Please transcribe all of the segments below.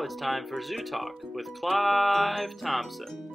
now it's time for Zoo Talk with Clive Thompson.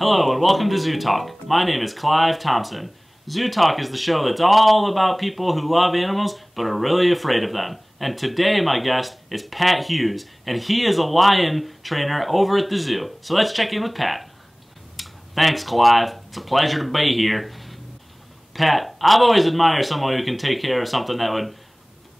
Hello and welcome to Zoo Talk. My name is Clive Thompson. Zoo Talk is the show that's all about people who love animals but are really afraid of them. And today my guest is Pat Hughes and he is a lion trainer over at the zoo. So let's check in with Pat. Thanks Clive. It's a pleasure to be here. Pat, I've always admired someone who can take care of something that would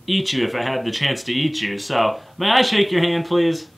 eat you if it had the chance to eat you. So, may I shake your hand, please?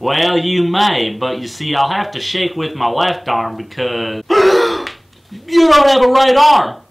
Well, you may, but you see, I'll have to shake with my left arm because you don't have a right arm.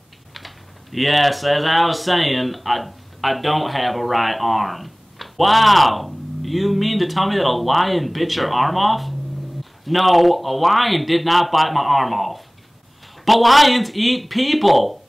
Yes, as I was saying, I, I don't have a right arm. Wow, you mean to tell me that a lion bit your arm off? No, a lion did not bite my arm off. But lions eat people.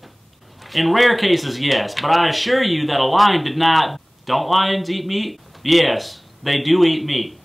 In rare cases, yes, but I assure you that a lion did not... Don't lions eat meat? Yes, they do eat meat.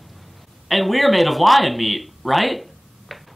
And we're made of lion meat, right?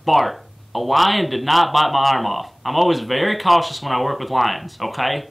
Bart, a lion did not bite my arm off. I'm always very cautious when I work with lions, okay?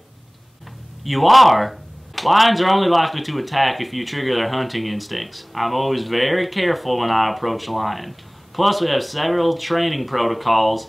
You are? Lions are only likely to attack if you trigger their hunting instincts. I'm always very careful when I approach a lion. Plus, we have several training protocols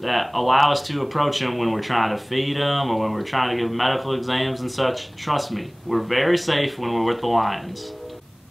that allow us to approach them when we're trying to feed them or when we're trying to give medical exams and such. Trust me, we're very safe when we're with the lions.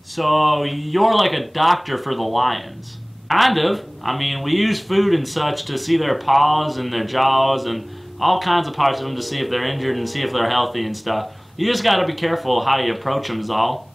So you're like a doctor for the lions. Kind of. I mean, we use food and such to see their paws and their jaws and all kinds of parts of them to see if they're injured and see if they're healthy and stuff. You just got to be careful how you approach them is all.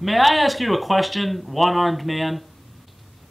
May I ask you a question, one-armed man?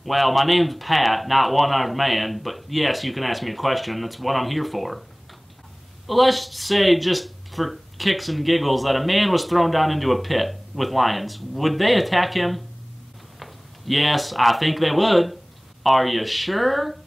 Well, my name's Pat, not one-armed man, but yes, you can ask me a question. That's what I'm here for. Let's say, just for kicks and giggles, that a man was thrown down into a pit with lions. Would they attack him? Yes, I think they would. Are you sure?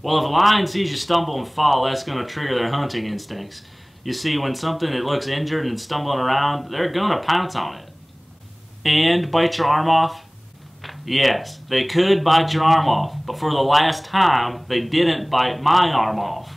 Well, if a lion sees you stumble and fall, that's going to trigger their hunting instincts. You see, when something that looks injured and stumbling around, they're going to pounce on it. And bite your arm off? Yes, they could bite your arm off, but for the last time, they didn't bite my arm off.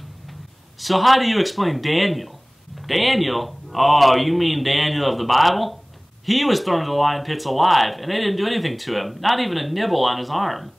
So how do you explain Daniel? Daniel? Oh, you mean Daniel of the Bible? He was thrown into the lion pits alive, and they didn't do anything to him, not even a nibble on his arm.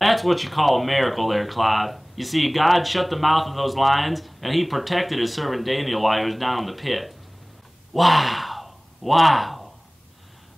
That's what you call a miracle there, Clive. You see, God shut the mouth of those lions, and he protected his servant Daniel while he was down in the pit. Wow, wow,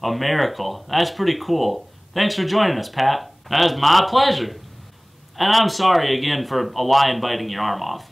a miracle. That's pretty cool. Thanks for joining us, Pat. That is my pleasure. And I'm sorry again for a lion biting your arm off.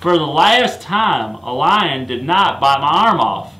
For the last time, a lion did not bite my arm off.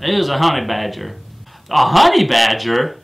It was a honey badger. A honey badger?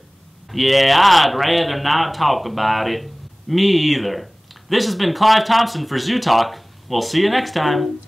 Yeah, I'd rather not talk about it. Me either. This has been Clive Thompson for Zoo Talk. We'll see you next time.